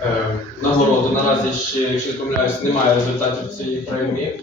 е, нагороду. Наразі ще, якщо помиляюсь, немає результатів цієї премії.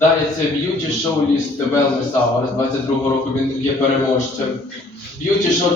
Далі це Beauty Show List Wellness Awards 22 року він є переможцем.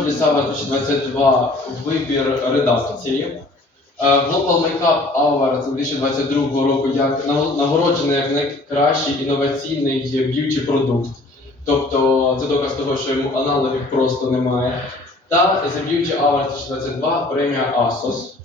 List Awards 2022 вибір редакції. Е, Global Makeup Awards 2022 року як нагороджений як найкращий інноваційний б'юті продукт. Тобто це доказ того, що йому аналогів просто немає. Та The Beauty Awards 2022 премія ASOS.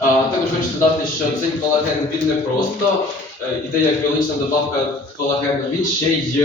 Також хочу додати, що цей колаген він не просто е, іде як біологічна добавка колагену, він ще й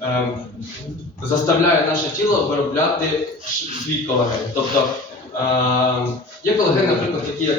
е, заставляє наше тіло виробляти свій колаген. Тобто е, є колаген, наприклад, як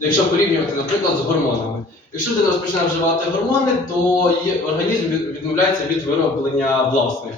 якщо порівнювати, наприклад, з гормонами. Якщо людина розпочинає вживати гормони, то організм відмовляється від вироблення власних.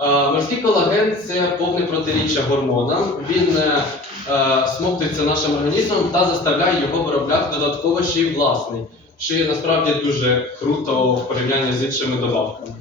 Е, Морський колаген це повне протиріччя гормонам. Він е, е, смоктується нашим організмом та заставляє його виробляти додатково ще й власний, що є насправді дуже круто в порівнянні з іншими добавками.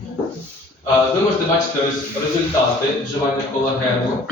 Е, Ви можете бачити ось результати вживання колагену.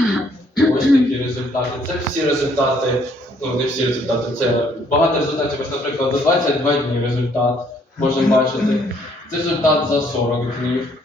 Ось такі результати. Це всі результати, ну не всі результати, це багато результатів. Ось, наприклад, за 22 дні результат можемо бачити. Це результат за 40 днів.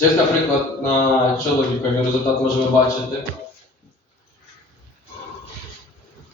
Це, наприклад, на чоловікові результат можемо бачити.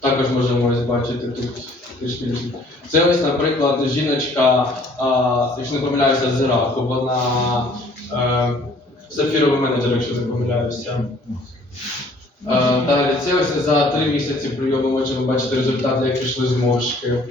Також можемо ось бачити тут трішки. Це ось, наприклад, жіночка, а, якщо не помиляюся, з Іраку. Вона е, сапфіровий менеджер, якщо не помиляюся. Е, далі, це ось за три місяці прийому можемо бачити результати, як пішли зморшки.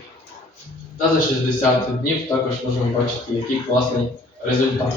Та за 60 днів також можемо бачити, який класний результат.